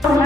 18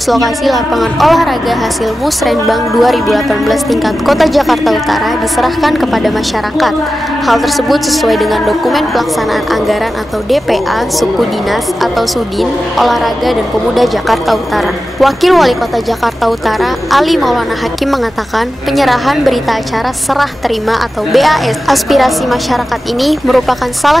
lokasi lapangan olahraga hasil Musrenbang 2018 tingkat Kota Jakarta Utara diserahkan kepada masyarakat. Hal tersebut sesuai dengan dokumen pelaksanaan anggaran atau DPA Suku Dinas atau Sudin Olahraga dan Pemuda Jakarta Utara. Wakil Wali Kota Jakarta Utara Ali Maulana Hakim mengatakan penyerahan berita acara serah terima atau BAS aspirasi masyarakat ini merupakan salah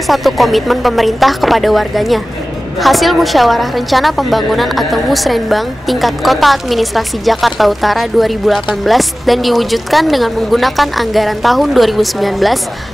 satu komitmen pemerintah kepada warganya. Hasil musyawarah rencana pembangunan atau musrenbang tingkat kota administrasi Jakarta Utara 2018 dan diwujudkan dengan menggunakan anggaran tahun 2019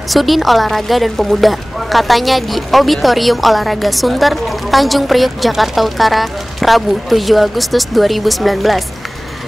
Sudin Olahraga dan Pemuda. Katanya di Auditorium Olahraga Sunter, Tanjung Priok, Jakarta Utara, Rabu 7 Agustus 2019.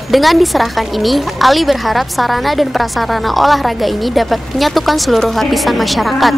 Dengan diserahkan ini, Ali berharap sarana dan prasarana olahraga ini dapat menyatukan seluruh lapisan masyarakat.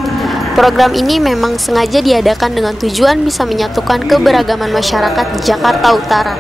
Program ini memang sengaja diadakan dengan tujuan bisa menyatukan keberagaman masyarakat di Jakarta Utara.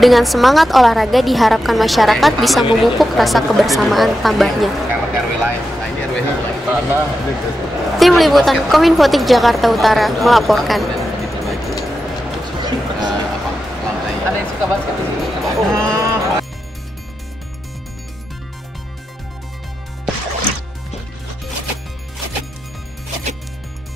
Dengan semangat olahraga diharapkan masyarakat bisa memupuk rasa kebersamaan tambahnya. Tim Liputan Kominfotik Jakarta Utara melaporkan. ada yang suka basket